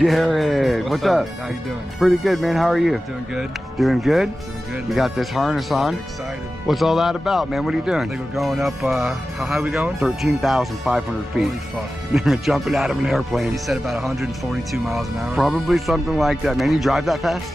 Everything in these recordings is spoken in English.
Jared, what's, What's up? How you doing? Pretty good, man. How are you? Doing good. Doing good? Doing good. You man. got this harness on? excited. What's all that about, man? What are you doing? I think we're going up. Uh, how high we going? 13,500 feet. Holy fuck! Jumping out of an airplane. You said about 142 miles an hour. Probably something like that, man. You drive that fast?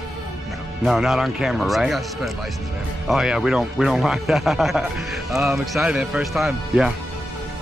No. No, not on camera, I'm right? got a suspended license, man. Oh yeah, we don't we don't like that. Uh, I'm excited, man. First time. yeah.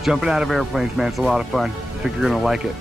Jumping out of airplanes, man, it's a lot of fun. I think you're gonna like it.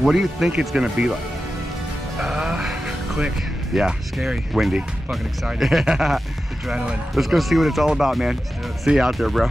What do you think it's gonna be like? Quick, Yeah, scary, windy. fucking excited. Adrenaline. Let's go see what it's all about, man. Let's do it. See you out there, bro.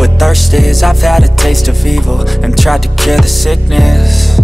what thirst is I've had a taste of evil and tried to cure the sickness.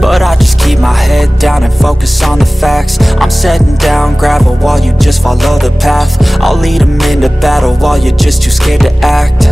But I just keep my head down and focus on the facts. I'm setting down gravel while you just follow the path. I'll lead them into battle while you're just too scared to act.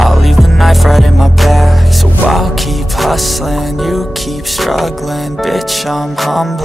I'll leave the knife right in my back So I'll keep hustling, you keep struggling Bitch, I'm humbling,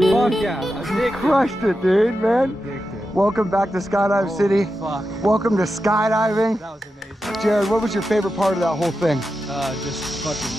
fuck yeah. Addicted. Crushed it, dude, man. Addicted. Welcome back to Skydive Holy City. Fuck. Welcome to skydiving. That was amazing. Jared, what was your favorite part of that whole thing? Uh, just fucking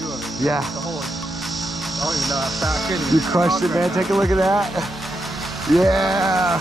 you are Yeah. the whole. I don't even know. I couldn't even You crushed it, man. right Take a look at that. Yeah.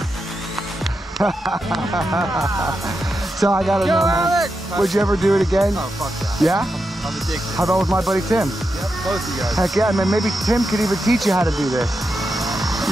so I gotta now. know, man. Would you ever do it again? Oh fuck that. Yeah? I'm addicted. How about with my buddy Tim? Yep, both of you guys. Heck yeah, man. Maybe Tim could even teach you how to do this.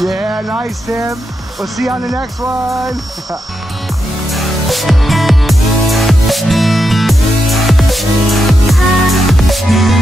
Yeah, nice, Tim. We'll see you on the next one.